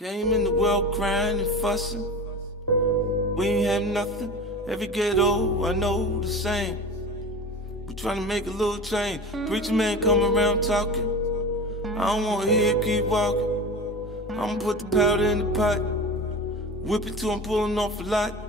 Came in the world crying and fussing. We ain't have nothing. Every ghetto I know the same. We trying to make a little change. Preacher man come around talking. I don't want to hear keep walking. I'ma put the powder in the pot. Whip it till I'm pulling off a lot.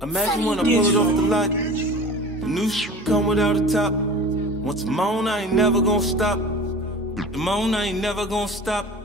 Imagine when I pull it off the lot. The new shit come without a top. Once I'm on, I ain't never gonna stop. The moan, I ain't never gonna stop.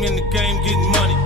Came in the game getting money.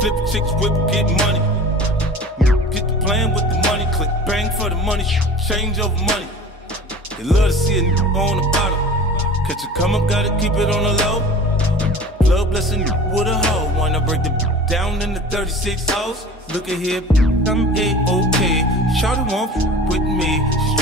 Flip chicks, whip, get money. Get the plan with the money, click bang for the money, change over money. They love to see a n on the bottom. Catch a come up, gotta keep it on the low. Love blessing with a hoe. Wanna break the down in the 36 hoes. Look at here, I'm A-OK. Shawty won't with me.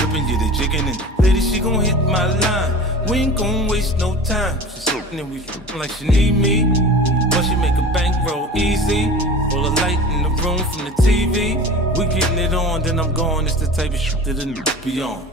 She stripping, get jigging, and lady, she gon' hit my line. We ain't gon' waste no time. She's sitting and we flipping like she need me. But she make a bankroll easy. All the light in the room from the TV. We getting it on, then I'm gone. It's the type of shit that a be on.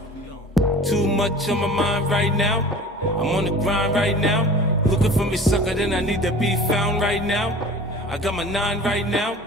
Too much on my mind right now. I'm on the grind right now. Looking for me, sucker, then I need to be found right now. I got my nine right now.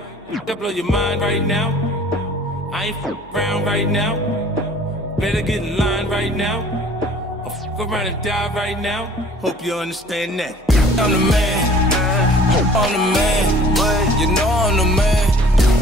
That blow your mind right now. I ain't around right now. Better get in line right now. I'll fuck around and die right now. Hope you understand that. I'm the man. I'm the man. You know I'm the man.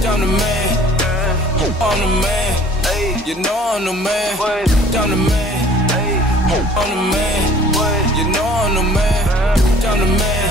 I'm the man. I'm the man. You know I'm the man. I'm the man. I'm the man. You know I'm the man. I'm the man.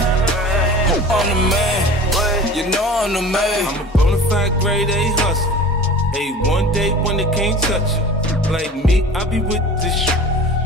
I'm the man. You know I'm the man. I'm a bona fide grade A hustler. Hey, one day when they can't touch you. Like me, I be with this shit.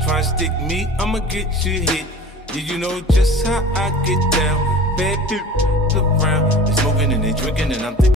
Try and stick me, I'ma get you hit. Yeah, you know just how I get down. Bad people around. They smoking and they drinking and I'm thinking.